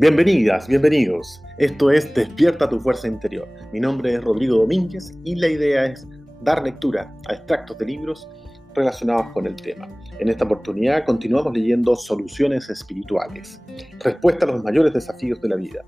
Bienvenidas, bienvenidos. Esto es Despierta tu fuerza interior. Mi nombre es Rodrigo Domínguez y la idea es dar lectura a extractos de libros relacionados con el tema. En esta oportunidad continuamos leyendo Soluciones Espirituales, respuesta a los mayores desafíos de la vida,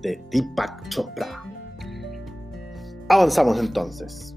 de Deepak Chopra. Avanzamos entonces.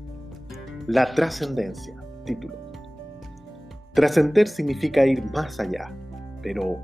La trascendencia, título. Trascender significa ir más allá, pero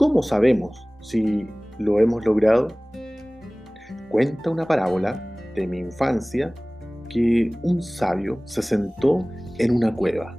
¿cómo sabemos si lo hemos logrado? Cuenta una parábola de mi infancia que un sabio se sentó en una cueva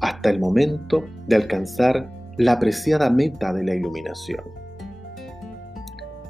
hasta el momento de alcanzar la preciada meta de la iluminación.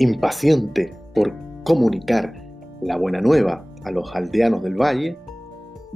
Impaciente por comunicar la buena nueva a los aldeanos del valle,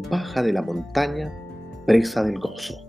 baja de la montaña presa del gozo.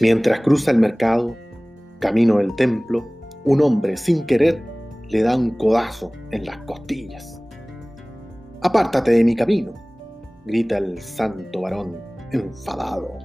Mientras cruza el mercado, camino del templo, un hombre sin querer le da un codazo en las costillas. Apártate de mi camino, grita el santo varón enfadado.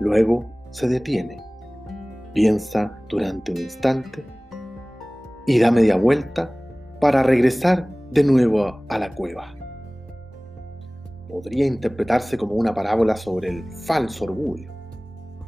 Luego se detiene, piensa durante un instante y da media vuelta para regresar de nuevo a la cueva. Podría interpretarse como una parábola sobre el falso orgullo,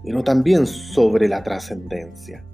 pero también sobre la trascendencia.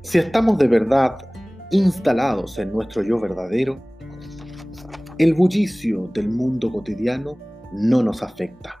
Si estamos de verdad instalados en nuestro yo verdadero, el bullicio del mundo cotidiano no nos afecta.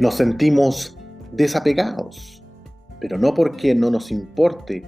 Nos sentimos desapegados, pero no porque no nos importe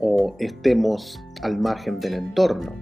o estemos al margen del entorno.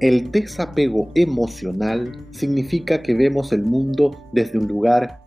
El desapego emocional significa que vemos el mundo desde un lugar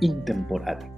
intemporal.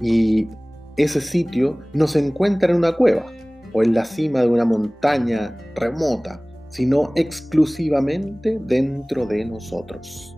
Y ese sitio no se encuentra en una cueva o en la cima de una montaña remota, sino exclusivamente dentro de nosotros.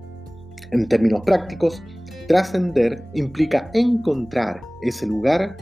En términos prácticos, trascender implica encontrar ese lugar,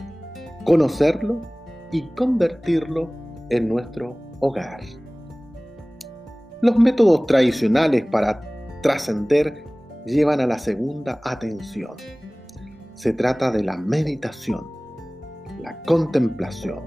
conocerlo y convertirlo en nuestro hogar. Los métodos tradicionales para trascender llevan a la segunda atención. Se trata de la meditación, la contemplación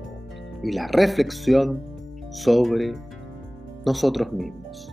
y la reflexión sobre nosotros mismos.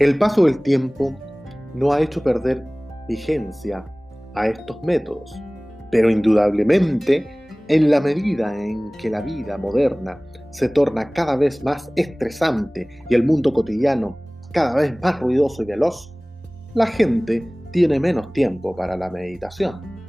El paso del tiempo no ha hecho perder vigencia a estos métodos, pero indudablemente en la medida en que la vida moderna se torna cada vez más estresante y el mundo cotidiano cada vez más ruidoso y veloz, la gente tiene menos tiempo para la meditación.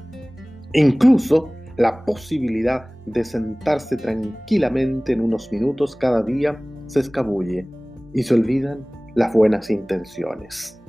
Incluso la posibilidad de sentarse tranquilamente en unos minutos cada día se escabulle y se olvidan las buenas intenciones.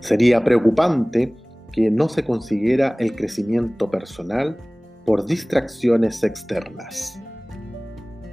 Sería preocupante que no se consiguiera el crecimiento personal por distracciones externas.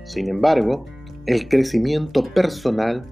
Sin embargo, el crecimiento personal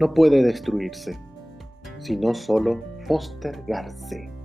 no puede destruirse, sino solo postergarse.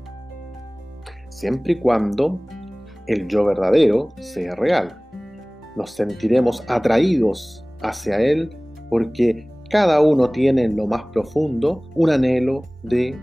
Siempre y cuando el yo verdadero sea real. Nos sentiremos atraídos hacia él porque cada uno tiene en lo más profundo un anhelo de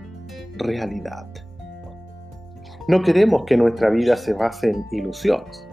realidad. No queremos que nuestra vida se base en ilusiones.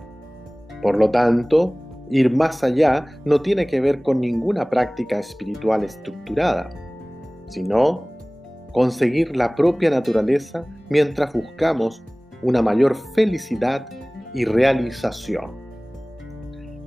Por lo tanto, ir más allá no tiene que ver con ninguna práctica espiritual estructurada, sino conseguir la propia naturaleza mientras buscamos una mayor felicidad y realización.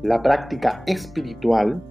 La práctica espiritual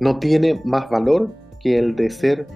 no tiene más valor que el de ser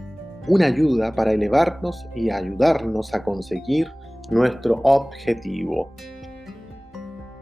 una ayuda para elevarnos y ayudarnos a conseguir nuestro objetivo.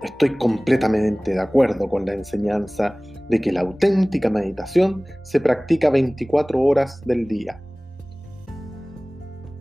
Estoy completamente de acuerdo con la enseñanza de que la auténtica meditación se practica 24 horas del día.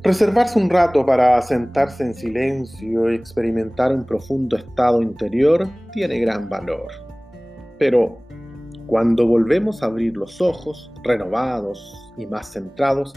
Reservarse un rato para sentarse en silencio y experimentar un profundo estado interior tiene gran valor. Pero cuando volvemos a abrir los ojos, renovados y más centrados,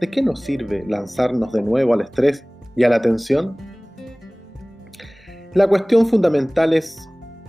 ¿de qué nos sirve lanzarnos de nuevo al estrés y a la tensión? La cuestión fundamental es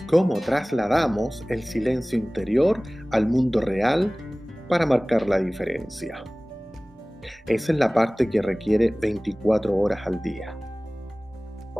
cómo trasladamos el silencio interior al mundo real para marcar la diferencia. Esa es la parte que requiere 24 horas al día.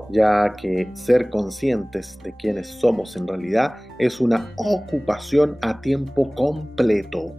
ya que ser conscientes de quienes somos en realidad es una ocupación a tiempo completo.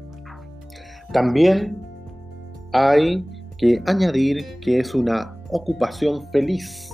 También hay que añadir que es una ocupación feliz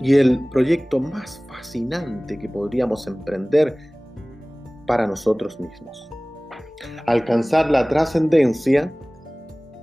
y el proyecto más fascinante que podríamos emprender para nosotros mismos. Alcanzar la trascendencia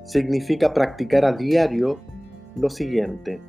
significa practicar a diario lo siguiente.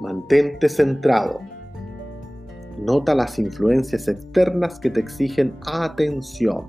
Mantente centrado. Nota las influencias externas que te exigen atención.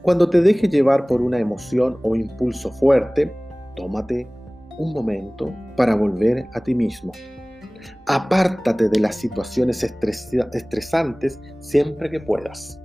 Cuando te deje llevar por una emoción o impulso fuerte, tómate un momento para volver a ti mismo. Apártate de las situaciones estresantes siempre que puedas.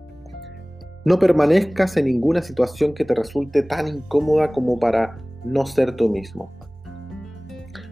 No permanezcas en ninguna situación que te resulte tan incómoda como para no ser tú mismo.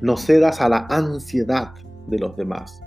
No cedas a la ansiedad de los demás.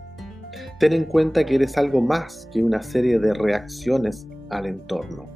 Ten en cuenta que eres algo más que una serie de reacciones al entorno.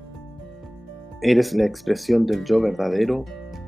Eres la expresión del yo verdadero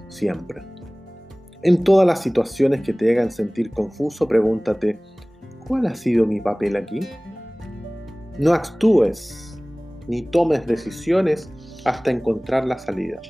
siempre. En todas las situaciones que te hagan sentir confuso, pregúntate, ¿cuál ha sido mi papel aquí? No actúes ni tomes decisiones hasta encontrar la salida.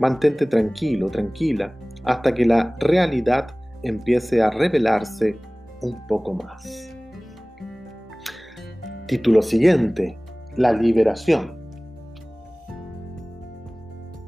Mantente tranquilo, tranquila, hasta que la realidad empiece a revelarse un poco más. Título siguiente, la liberación.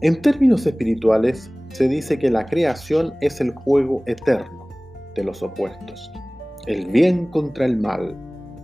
En términos espirituales, se dice que la creación es el juego eterno de los opuestos, el bien contra el mal,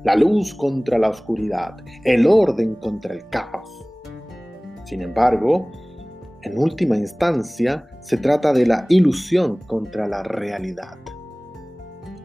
la luz contra la oscuridad, el orden contra el caos. Sin embargo, en última instancia, se trata de la ilusión contra la realidad.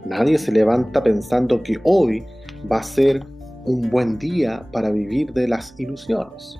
Nadie se levanta pensando que hoy va a ser un buen día para vivir de las ilusiones.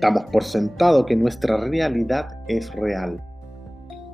Damos por sentado que nuestra realidad es real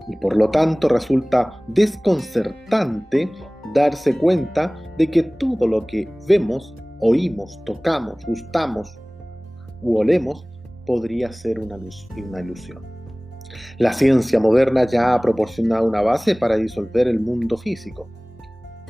y por lo tanto resulta desconcertante darse cuenta de que todo lo que vemos, oímos, tocamos, gustamos u olemos podría ser una, luz, una ilusión. La ciencia moderna ya ha proporcionado una base para disolver el mundo físico.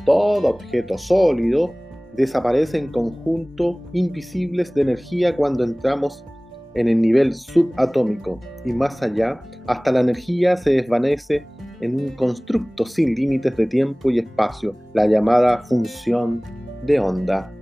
Todo objeto sólido desaparece en conjunto invisibles de energía cuando entramos en el nivel subatómico y más allá, hasta la energía se desvanece en un constructo sin límites de tiempo y espacio, la llamada función de onda.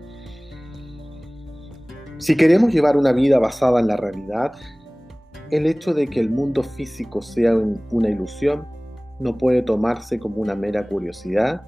Si queremos llevar una vida basada en la realidad, el hecho de que el mundo físico sea una ilusión no puede tomarse como una mera curiosidad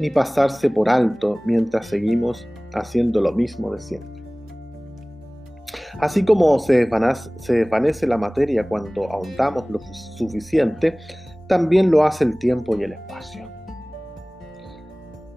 ni pasarse por alto mientras seguimos haciendo lo mismo de siempre. Así como se desvanece, la materia cuando ahondamos lo suficiente, también lo hace el tiempo y el espacio.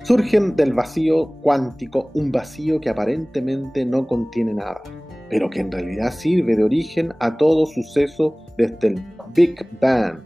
Surgen del vacío cuántico un vacío que aparentemente no contiene nada, pero que en realidad sirve de origen a todo suceso desde el Big Bang,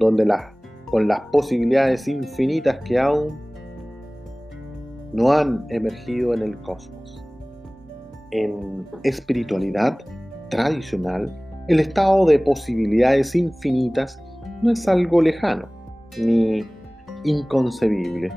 donde con las posibilidades infinitas que aún no han emergido en el cosmos en espiritualidad tradicional, el estado de posibilidades infinitas no es algo lejano ni inconcebible,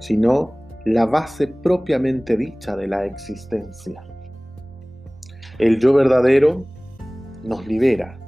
sino la base propiamente dicha de la existencia. El yo verdadero nos libera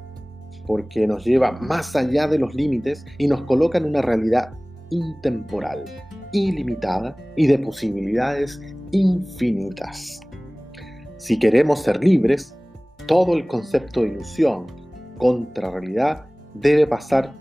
porque nos lleva más allá de los límites y nos coloca en una realidad intemporal, ilimitada y de posibilidades infinitas. Si queremos ser libres, todo el concepto de ilusión contra realidad debe pasar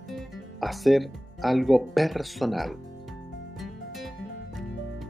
a ser algo personal.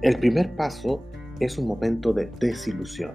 El primer paso es un momento de desilusión.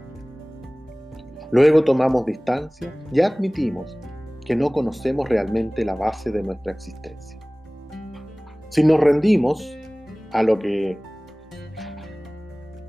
Luego tomamos distancia y admitimos que no conocemos realmente la base de nuestra existencia. Si nos rendimos a lo que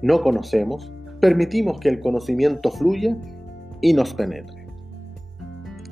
no conocemos, permitimos que el conocimiento fluya y nos penetre.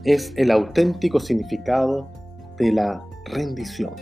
Es el auténtico significado de la rendición.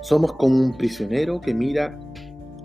Somos como un prisionero que mira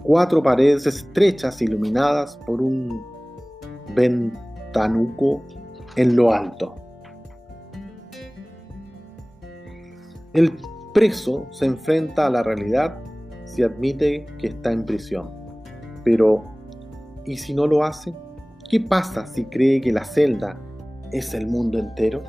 cuatro paredes estrechas iluminadas por un ventanuco en lo alto. El preso se enfrenta a la realidad si admite que está en prisión. Pero, ¿y si no lo hace? ¿Qué pasa si cree que la celda es el mundo entero?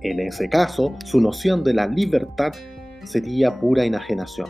En ese caso, su noción de la libertad sería pura enajenación.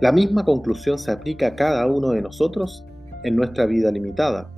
La misma conclusión se aplica a cada uno de nosotros en nuestra vida limitada.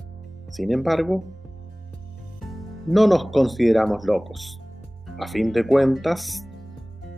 Sin embargo, no nos consideramos locos. A fin de cuentas,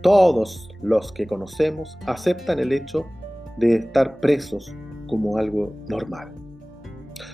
todos los que conocemos aceptan el hecho de estar presos como algo normal.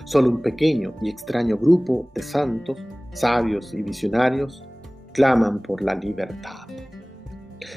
Solo un pequeño y extraño grupo de santos, sabios y visionarios claman por la libertad.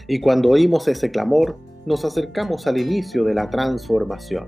Y cuando oímos ese clamor, nos acercamos al inicio de la transformación.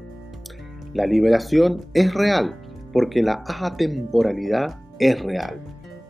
La liberación es real porque la atemporalidad es real,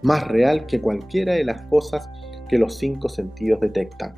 más real que cualquiera de las cosas que los cinco sentidos detectan.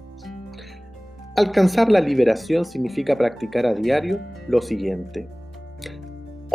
Alcanzar la liberación significa practicar a diario lo siguiente.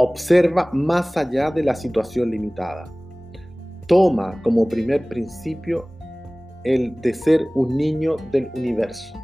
Observa más allá de la situación limitada. Toma como primer principio el de ser un niño del universo.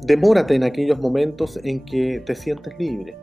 Demórate en aquellos momentos en que te sientes libre,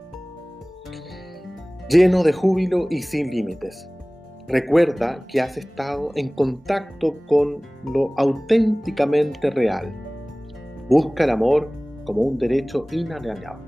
lleno de júbilo y sin límites. Recuerda que has estado en contacto con lo auténticamente real. Busca el amor como un derecho inalienable,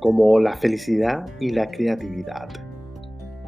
como la felicidad y la creatividad.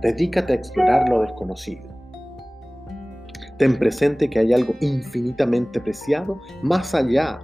Dedícate a explorar lo desconocido. Ten presente que hay algo infinitamente preciado más allá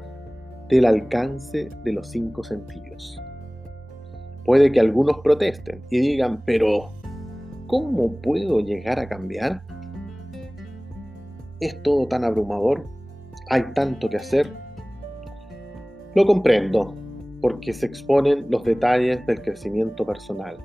del alcance de los cinco sentidos. Puede que algunos protesten y digan, pero ¿cómo puedo llegar a cambiar? Es todo tan abrumador, hay tanto que hacer. Lo comprendo, porque se exponen los detalles del crecimiento personal.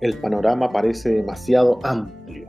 El panorama parece demasiado amplio.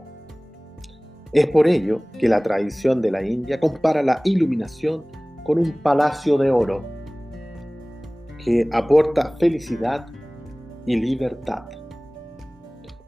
Es por ello que la tradición de la India compara la iluminación con un palacio de oro que aporta felicidad y libertad,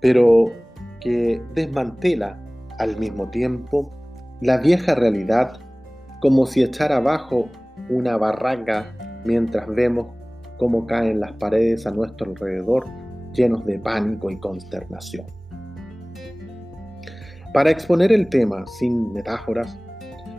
pero que desmantela al mismo tiempo la vieja realidad como si echara abajo una barranca mientras vemos cómo caen las paredes a nuestro alrededor llenos de pánico y consternación. Para exponer el tema sin metáforas,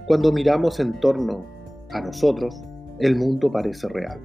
cuando miramos en torno a nosotros, el mundo parece real.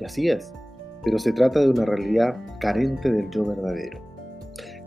Y así es, pero se trata de una realidad carente del yo verdadero.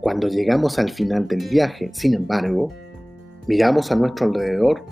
Cuando llegamos al final del viaje, sin embargo, miramos a nuestro alrededor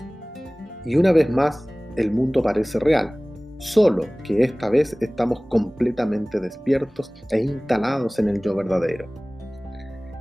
y una vez más el mundo parece real, solo que esta vez estamos completamente despiertos e instalados en el yo verdadero.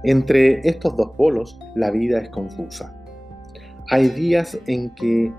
Entre estos dos polos, la vida es confusa. Hay días en que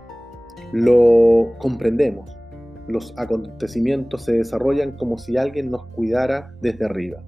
lo comprendemos. Los acontecimientos se desarrollan como si alguien nos cuidara desde arriba.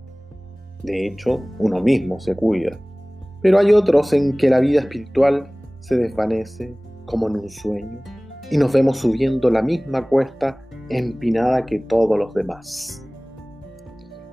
De hecho, uno mismo se cuida. Pero hay otros en que la vida espiritual se desvanece como en un sueño y nos vemos subiendo la misma cuesta empinada que todos los demás.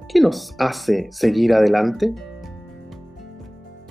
¿Qué nos hace seguir adelante?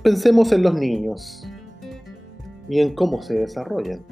Pensemos en los niños y en cómo se desarrollan.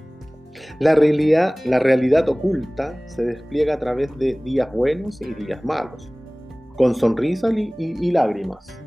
La realidad, la realidad oculta se despliega a través de días buenos y días malos, con sonrisas y, y lágrimas,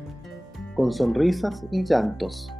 con sonrisas y llantos.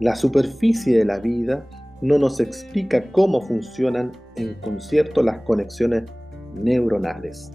La superficie de la vida no nos explica cómo funcionan en concierto las conexiones neuronales,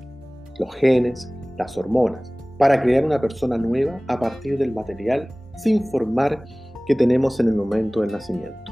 los genes, las hormonas, para crear una persona nueva a partir del material sin formar que tenemos en el momento del nacimiento.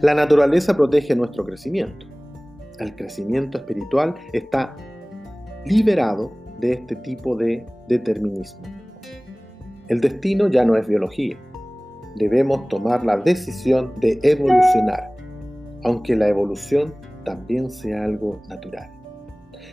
La naturaleza protege nuestro crecimiento. El crecimiento espiritual está liberado de este tipo de determinismo. El destino ya no es biología. Debemos tomar la decisión de evolucionar, aunque la evolución también sea algo natural.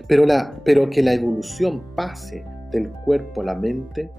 Pero, la, pero que la evolución pase del cuerpo a la mente,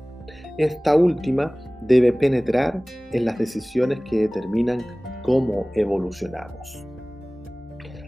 esta última debe penetrar en las decisiones que determinan cómo evolucionamos.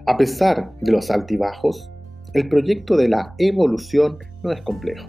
A pesar de los altibajos, el proyecto de la evolución no es complejo.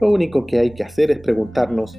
Lo único que hay que hacer es preguntarnos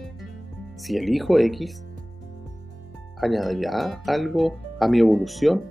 si elijo X, ¿añadirá algo a mi evolución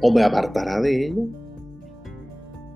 ¿O me apartará de ella?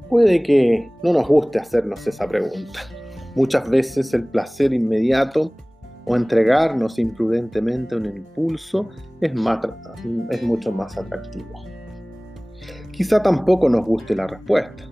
Puede que no nos guste hacernos esa pregunta. Muchas veces el placer inmediato o entregarnos imprudentemente a un impulso es, es mucho más atractivo. Quizá tampoco nos guste la respuesta.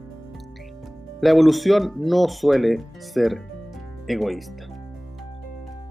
La evolución no suele ser egoísta.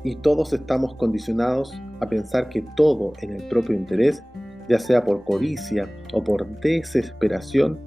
Y todos estamos condicionados a pensar que todo en el propio interés, ya sea por codicia o por desesperación,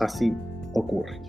así ocurre.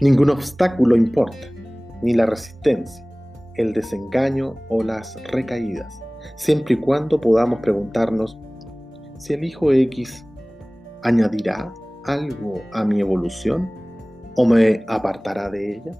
Ningún obstáculo importa, ni la resistencia, el desengaño o las recaídas, siempre y cuando podamos preguntarnos si el hijo X añadirá algo a mi evolución o me apartará de ella.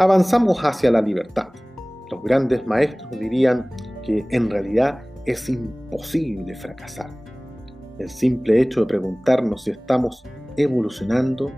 Avanzamos hacia la libertad. Los grandes maestros dirían que en realidad es imposible fracasar. El simple hecho de preguntarnos si estamos evolucionando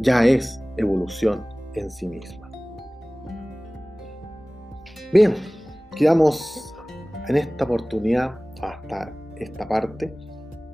ya es evolución en sí misma. Bien, quedamos en esta oportunidad hasta esta parte.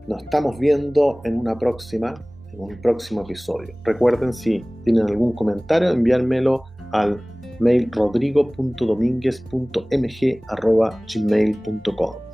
Nos estamos viendo en una próxima, en un próximo episodio. Recuerden si tienen algún comentario, enviármelo al mail rodrigo.dominguez.mg.gmail.com